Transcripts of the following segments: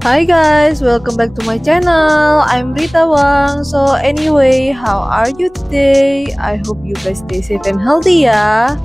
Hi guys, welcome back to my channel. I'm Rita Wang. So anyway, how are you today? I hope you guys stay safe and healthy ya.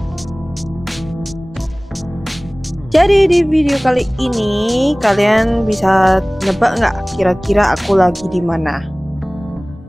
Jadi di video kali ini kalian bisa nebak nggak kira-kira aku lagi di mana?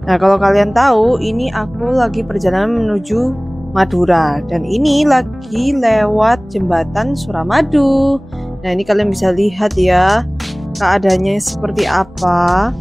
Nah kalau kalian tahu ini aku lagi perjalanan menuju Madura dan ini lagi lewat jembatan Suramadu. Nah ini kalian bisa lihat ya keadaannya seperti apa.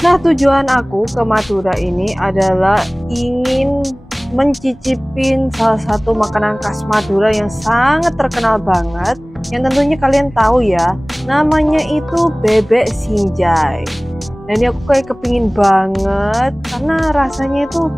Nah, tujuan aku ke Madura ini adalah ingin mencicipin salah satu makanan khas Madura yang sangat terkenal banget yang tentunya kalian tahu ya. Namanya itu bebek sinjai. Dan ini aku kayak kepingin banget karena rasanya itu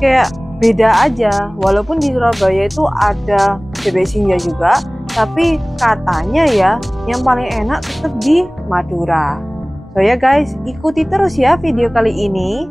kayak beda aja. Walaupun di Surabaya itu ada bebek sinjai juga tapi katanya ya yang paling enak tetap di Madura. So ya guys ikuti terus ya video kali ini.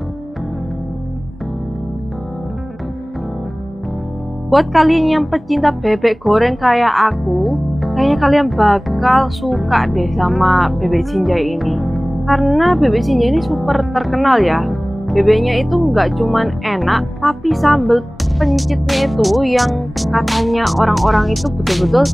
Buat kalian yang pecinta bebek goreng kayak aku kayaknya kalian bakal suka deh sama bebek sinjai ini. Karena bebek sinjai ini super terkenal ya. Bebeknya itu nggak cuman enak tapi sambal pencitnya itu yang katanya orang-orang itu betul-betul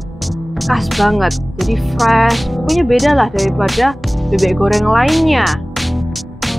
khas banget. Jadi fresh. Pokoknya beda lah daripada bebek goreng lainnya.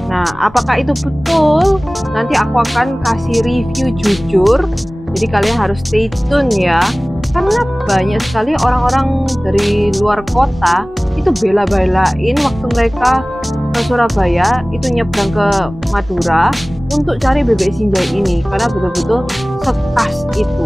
Nah apakah itu betul? Nanti aku akan kasih review jujur. Jadi kalian harus stay tune ya. Karena banyak sekali orang-orang dari luar kota itu bela-belain waktu mereka ke Surabaya itu nyebrang ke Madura untuk cari bebek sinjai ini. Karena betul-betul sekas itu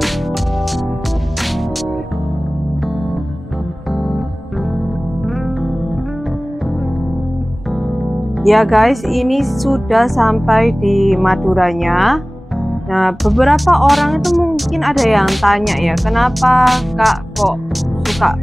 Ya guys, ini sudah sampai di Maduranya. Nah, beberapa orang itu mungkin ada yang tanya ya, kenapa kak kok suka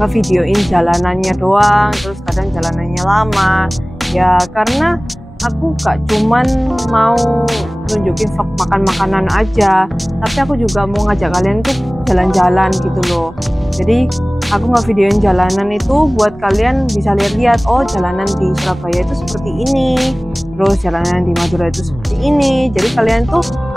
ngevideoin jalanannya doang, terus kadang jalanannya lama. Ya karena aku gak cuman mau nunjukin vlog makan makanan aja, tapi aku juga mau ngajak kalian tuh jalan-jalan gitu loh. Jadi aku nggak videoin jalanan itu buat kalian bisa lihat-lihat oh jalanan di Surabaya itu seperti ini terus jalanan di Madura itu seperti ini. Jadi kalian tuh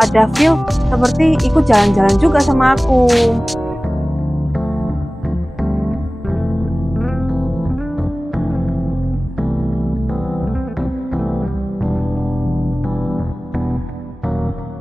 ada feel seperti ikut jalan-jalan juga sama aku.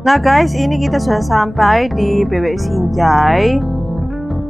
Nah guys, ini kita sudah sampai di Bebek Sinjai.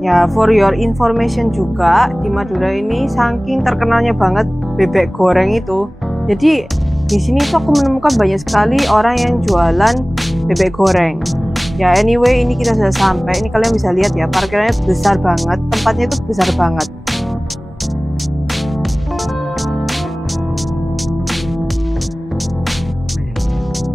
Ya, for your information juga di Madura ini saking terkenalnya banget bebek goreng itu. Jadi di sini tuh aku menemukan banyak sekali orang yang jualan bebek goreng. Ya, anyway ini kita sudah sampai. Ini kalian bisa lihat ya, parkirannya besar banget, tempatnya itu besar banget.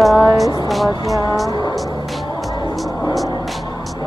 Guys, tempatnya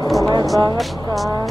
ramai banget kan.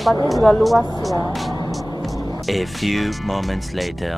Tempatnya juga luas ya. A few moments later.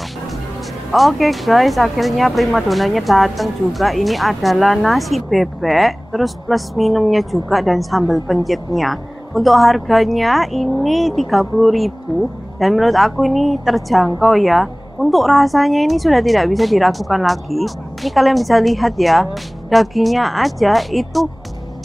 Oke guys, akhirnya primadonanya datang juga. Ini adalah nasi bebek, terus plus minumnya juga dan sambal pencitnya. Untuk harganya ini 30.000 dan menurut aku ini terjangkau ya. untuk rasanya ini sudah tidak bisa diragukan lagi ini kalian bisa lihat ya dagingnya aja itu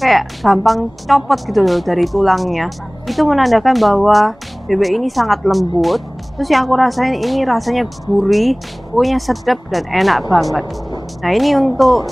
kayak gampang copot gitu loh dari tulangnya itu menandakan bahwa bebek ini sangat lembut terus yang aku rasain ini rasanya gurih pokoknya sedap dan enak banget. Nah ini untuk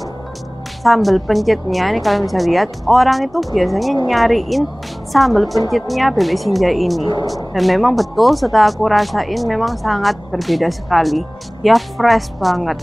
sambal pencitnya ini kalian bisa lihat. Orang itu biasanya nyariin sambal pencitnya bebek sinjai ini. Dan memang betul setelah aku rasain memang sangat berbeda sekali. Ya fresh banget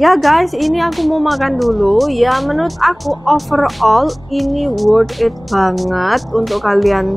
ya guys ini aku mau makan dulu. Ya menurut aku overall ini worth it banget untuk kalian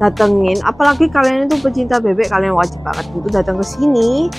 datengin. Apalagi kalian itu pecinta bebek kalian wajib banget untuk datang ke sini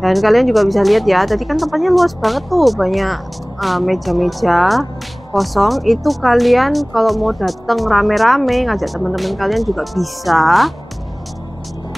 dan kalian juga bisa lihat ya tadi kan tempatnya luas banget tuh banyak eh, meja-meja uh, kosong. Itu kalian kalau mau datang rame-rame ngajak teman-teman kalian juga bisa.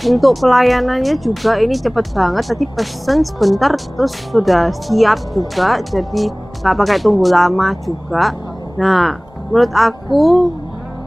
Untuk pelayanannya juga ini cepet banget tadi pesen sebentar terus sudah siap juga jadi nggak pakai tunggu lama juga. Nah menurut aku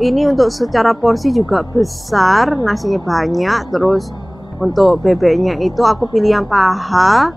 ini untuk secara porsi juga besar nasinya banyak terus untuk bebeknya itu aku pilih yang paha.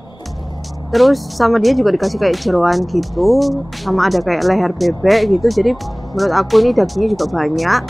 Terus sama dia juga dikasih kayak jeroan gitu. Sama ada kayak leher bebek gitu. Jadi menurut aku ini dagingnya juga banyak.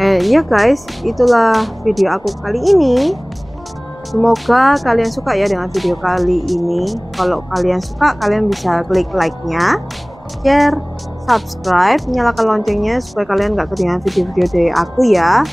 Eh ya guys itulah video aku kali ini. Semoga kalian suka ya dengan video kali ini. Kalau kalian suka kalian bisa klik like nya share subscribe nyalakan loncengnya supaya kalian gak ketinggalan video-video dari aku ya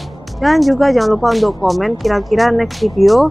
dan juga jangan lupa untuk komen kira-kira next video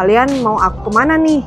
kalian mau aku ke mana nih.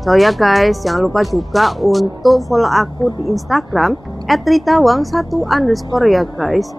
So ya guys jangan lupa juga untuk follow aku di instagram @ritawang1 underscore ya guys.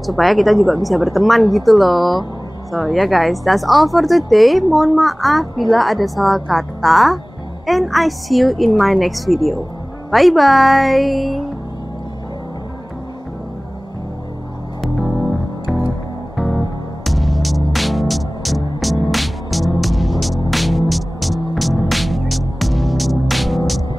Supaya kita juga bisa berteman gitu loh. So ya yeah guys that's all for today. Mohon maaf bila ada salah kata and I see you in my next video. Bye bye